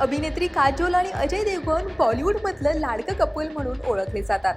अभिनेत्री काजोल आणि अजय देवगण बॉलिवूडमधलं लाडकं कपल म्हणून ओळखले जातात.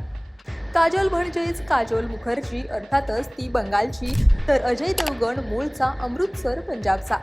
काजोल म्हणजेच काजोल मुखर्जी अर्थातच ती बंगालची तर अजय देवगण मूळचा अमृतसर पंजाबचा.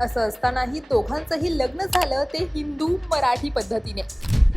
असं असतानाही दोघांचंही लग्न झालं ते हिंदू मराठी पद्धतीने.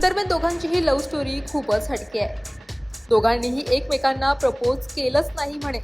दरम्यान दोघांचीही लव्ह स्टोरी खूपच हटके आहे. दोघांनीही एकमेकांना प्रपोज केलंच नाही म्हणे.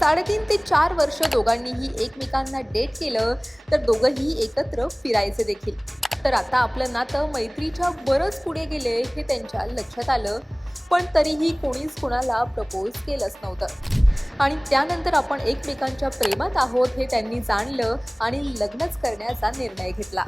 साडेतीन ते चार वर्ष दोघांनीही एकमेकांना डेट केलं तर दोघंही एकत्र फिरायचे देखील. तर आता आपलं नातं मैत्रीच्या बरंच पुढे गेले हे त्यांच्या लक्षात आलं. पण तरीही कोणीच कोणाला प्रपोज केलंच नव्हतं. आणि त्यानंतर आपण एकमेकांच्या प्रेमात आहोत हे त्यांनी जाणलं आणि लग्नच करण्याचा निर्णय घेतला.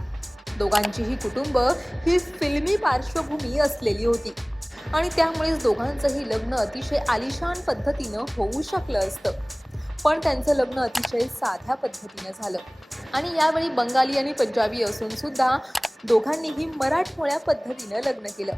दोघांचीही कुटुंब ही फिल्मी पार्श्वभूमी असलेली होती. आणि त्यामुळेच दोघांचंही लग्न अतिशय आलिशान पद्धतीनं होऊ शकलं असतं. पण त्यांचं लग्न अतिशय साध्या पद्धतीनं झालं. आणि यावेळी बंगाली आणि पंजाबी असून सुद्धा दोघांनीही मराठमोळ्या पद्धतीनं लग्न केलं.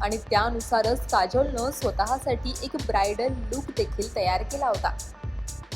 आणि त्यानुसारच काजोलनं स्वतःसाठी एक ब्रायडल लुक देखील तयार केला होता.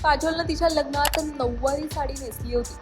काजोलनं तिच्या लग्नात नऊवारी साडी नेसली होती.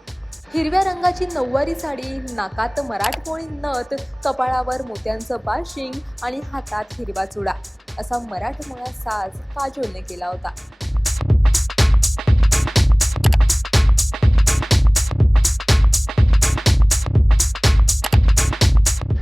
हिरव्या रंगाची नऊवारी साडी नाकात मराठमोळी नथ कपाळावर मोत्यांचं बाशिंग आणि हातात हिरवा चुडा असा मराठमोळा साज काजोलने केला होता.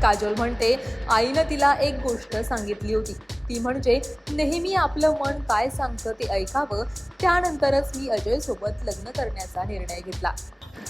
काजोल म्हणते आईनं तिला एक गोष्ट सांगितली होती. ती म्हणजे नेहमी आपलं मन काय सांगतं ते ऐकावं. त्यानंतरच मी अजयसोबत लग्न करण्याचा निर्णय घेतला.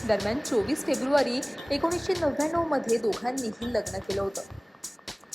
दरम्यान चोवीस फेब्रुवारी एकोणीसशे नव्याण्णवमध्ये दोघांनीही लग्न केलं होतं.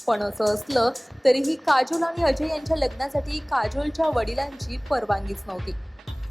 पण असं असलं तरीही काजोल आणि अजय यांच्या लग्नासाठी काजोलच्या वडिलांची परवानगीच नव्हती.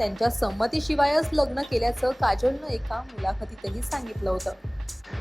त्यांच्या संमतीशिवायच लग्न केल्याचं काजोलनं एका मुलाखतीतही सांगितलं होतं.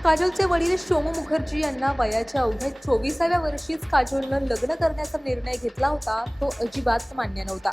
काजोलचे वडील शोमू मुखर्जी यांना वयाच्या अवघ्या चोवीसाव्या वर्षीच काजोलनं लग्न करण्याचा निर्णय घेतला होता तो अजिबात मान्य नव्हता.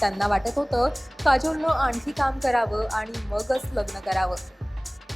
त्यांना वाटत होतं काजोलनं आणखी काम करावं आणि मगच लग्न करावं.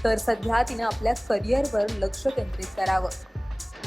तर सध्या तिनं आपल्या करिअरवर लक्ष केंद्रित करावं.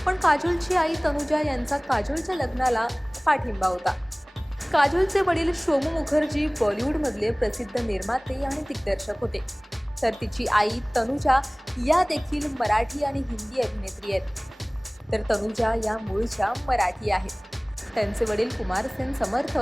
पण काजोलची आई तनुजा यांचा काजोलच्या लग्नाला पाठिंबा होता. काजोलचे वडील शोमू मुखर्जी बॉलिवूडमधले प्रसिद्ध निर्माते आणि दिग्दर्शक होते. तर तिची आई तनुजा या देखील मराठी आणि हिंदी अभिनेत्री आहेत. तर तनुजा या मूळच्या मराठी आहेत. त्यांचे वडील कुमारसेन समर्थ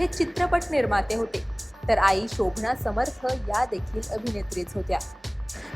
हे चित्रपट निर्माते होते. तर आई शोभना समर्थ या देखील अभिनेत्रीच होत्या.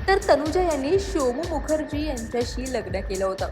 तर तनुजा यांनी शोमू मुखर्जी यांच्याशी लग्न केलं होतं.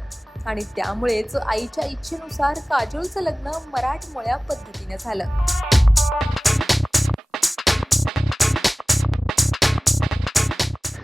आणि त्यामुळेच आईच्या इच्छेनुसार काजोलचं लग्न मराठमोळ्या पद्धतीने झालं.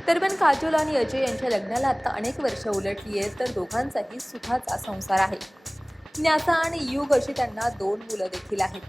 दरम्यान काजोल आणि अजय यांच्या लग्नाला आता अनेक वर्ष उलटली आहेत तर दोघांचाही सुखाचा संसार आहे. न्यासा आणि युग अशी त्यांना दोन मुलं देखील आहेत.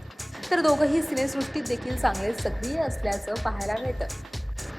तर दोघंही सिनेसृष्टीत देखील चांगले सक्रिय असल्याचं पाहायला मिळतं.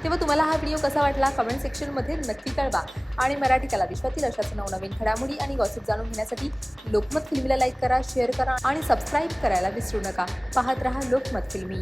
तेव्हा तुम्हाला हा व्हिडिओ कसा वाटला? कमेंट सेक्शनमध्ये नक्की कळवा. आणि मराठी कला विश्वातील अशाच नवनवीन घडामोडी आणि गॉसिप जाणून घेण्यासाठी लोकमत फिल्मीला लाईक करा शेअर करा आणि सबस्क्राईब करायला विसरू नका. पाहत रहा लोकमत फिल्मी